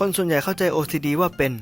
คนส่วนใหญ่เข้าใจ OCD ว่าเป็น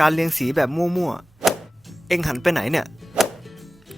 การเรียงสีแบบมั่วๆ เองหันไปไหนเนี่ย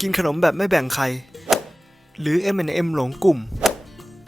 กินขนมแบบไม่แบ่งใคร หรือ M&M หลงกลุ่ม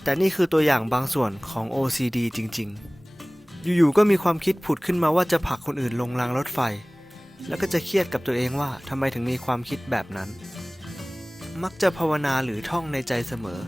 แต่นี่คือตัวอย่างบางส่วนของ OCD จริงๆ อยู่ๆ ก็มีความคิดผุดขึ้นมาว่าจะผลักคนอื่นลงรางรถไฟ แล้วก็จะเครียดกับตัวเองว่าทำไมถึงมีความคิดแบบนั้น มักจะภาวนาหรือท่องในใจเสมอ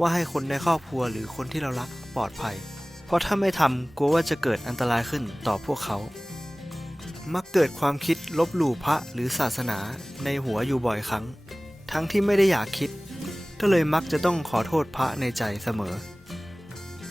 ว่าให้คนในครอบครัวหรือคนที่เรารักปลอดภัย เพราะถ้าไม่ทำกลัวว่าจะเกิดอันตรายขึ้นต่อพวกเขา มักเกิดความคิดลบหลู่พระหรือศาสนาในหัวอยู่บ่อยครั้ง ทั้งที่ไม่ได้อยากคิด ก็เลยมักจะต้องขอโทษพระในใจเสมอ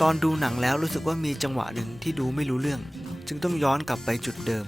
ตอนดูหนังแล้วรู้สึกว่ามีจังหวะหนึ่งที่ดูไม่รู้เรื่อง จึงต้องย้อนกลับไปจุดเดิม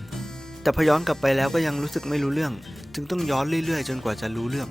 แต่พอย้อนกลับไปแล้วก็ยังรู้สึกไม่รู้เรื่อง จึงต้องย้อนเรื่อยๆ จนกว่าจะรู้เรื่อง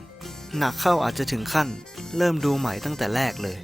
หนักเข้าอาจจะถึงขั้น เริ่มดูใหม่ตั้งแต่แรกเลย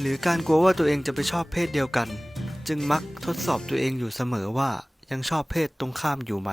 หรือการกลัวว่าตัวเองจะไปชอบเพศเดียวกัน จึงมักทดสอบตัวเองอยู่เสมอว่ายังชอบเพศตรงข้ามอยู่ไหม